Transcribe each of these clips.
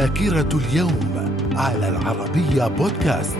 ذاكرة اليوم على العربية بودكاست.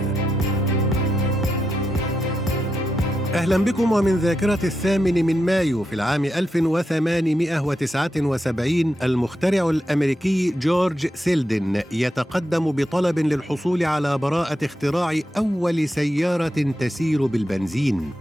أهلا بكم ومن ذاكرة الثامن من مايو في العام 1879 المخترع الأمريكي جورج سيلدن يتقدم بطلب للحصول على براءة اختراع أول سيارة تسير بالبنزين.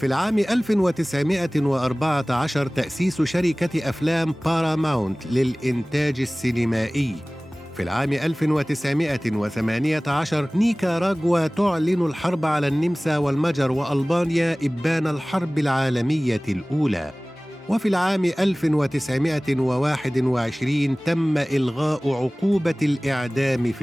في العام 1914 تأسيس شركة أفلام باراماونت للإنتاج السينمائي. في العام 1918 نيكاراغوا تعلن الحرب على النمسا والمجر وألبانيا إبان الحرب العالمية الأولى. وفي العام 1921 تم إلغاء عقوبة الإعدام في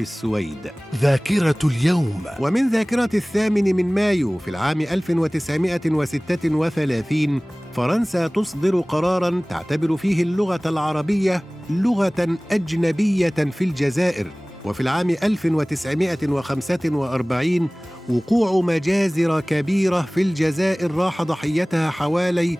السويد. ذاكرة اليوم. ومن ذاكرة الثامن من مايو في العام 1936 فرنسا تصدر قرارا تعتبر فيه اللغة العربية لغة أجنبية في الجزائر. وفي العام 1945 وقوع مجازر كبيرة في الجزائر راح ضحيتها حوالي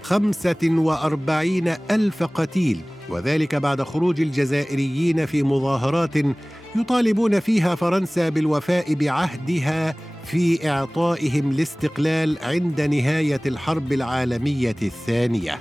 45 ألف قتيل. وذلك بعد خروج الجزائريين في مظاهرات يطالبون فيها فرنسا بالوفاء بعهدها في إعطائهم الاستقلال عند نهاية الحرب العالمية الثانية.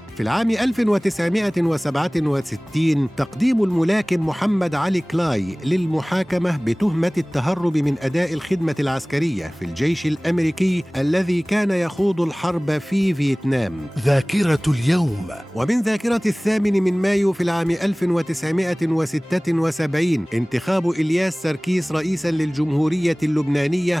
في العام 1967 تقديم الملاكم محمد علي كلاي للمحاكمة بتهمة التهرب من أداء الخدمة العسكرية في الجيش الأمريكي الذي كان يخوض الحرب في فيتنام. ذاكرة اليوم. ومن ذاكرة الثامن من مايو في العام 1976 انتخاب إلياس سركيس رئيسا للجمهورية اللبنانية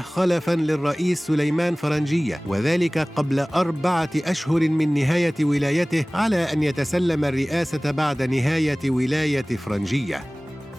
خلفا للرئيس سليمان فرنجية وذلك قبل أربعة أشهر من نهاية ولايته على أن يتسلم الرئاسة بعد نهاية ولاية فرنجية.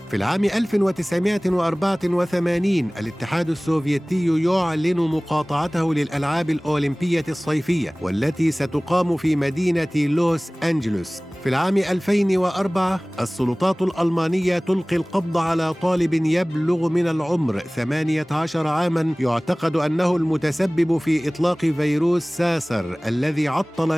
في العام 1984 الاتحاد السوفيتي يعلن مقاطعته للألعاب الأولمبية الصيفية والتي ستقام في مدينة لوس أنجلوس في العام 2004 السلطات الألمانية تلقي القبض على طالب يبلغ من العمر 18 عاما. يعتقد أنه المتسبب في إطلاق فيروس ساسر الذي عطل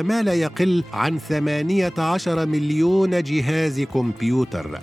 ما لا يقل عن 18 مليون جهاز كمبيوتر.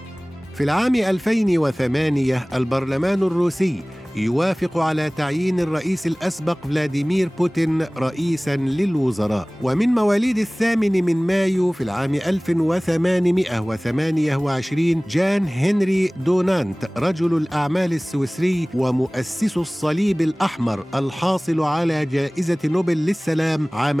في العام 2008 البرلمان الروسي يوافق على تعيين الرئيس الأسبق فلاديمير بوتين رئيسا للوزراء. ومن مواليد الثامن من مايو في العام 1828 جان هنري دونانت رجل الأعمال السويسري ومؤسس الصليب الأحمر الحاصل على جائزة نوبل للسلام عام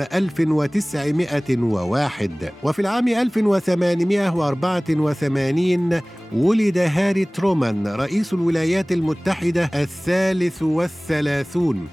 1901 وفي العام 1884 ولد هاري ترومان رئيس الولايات المتحدة الثالث والثلاثون.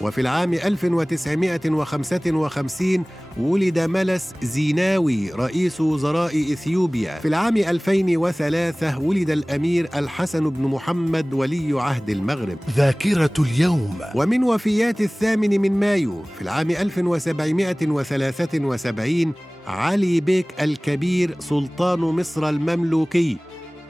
وفي العام 1955 ولد ملس زيناوي رئيس وزراء إثيوبيا. في العام 2003 ولد الأمير الحسن بن محمد ولي عهد المغرب. ذاكرة اليوم. ومن وفيات الثامن من مايو في العام 1773 علي بيك الكبير سلطان مصر المملوكي.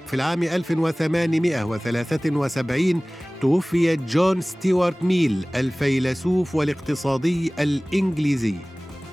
في العام 1873 توفي جون ستيوارت ميل الفيلسوف والاقتصادي الإنجليزي.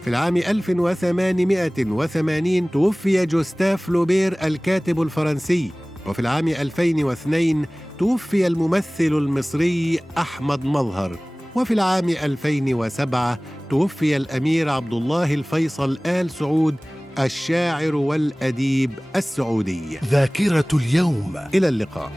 في العام 1880 توفي جوستاف لوبير الكاتب الفرنسي. وفي العام 2002 توفي الممثل المصري أحمد مظهر. وفي العام 2007 توفي الأمير عبد الله الفيصل آل سعود الشاعر والأديب السعودي. ذاكرة اليوم. إلى اللقاء.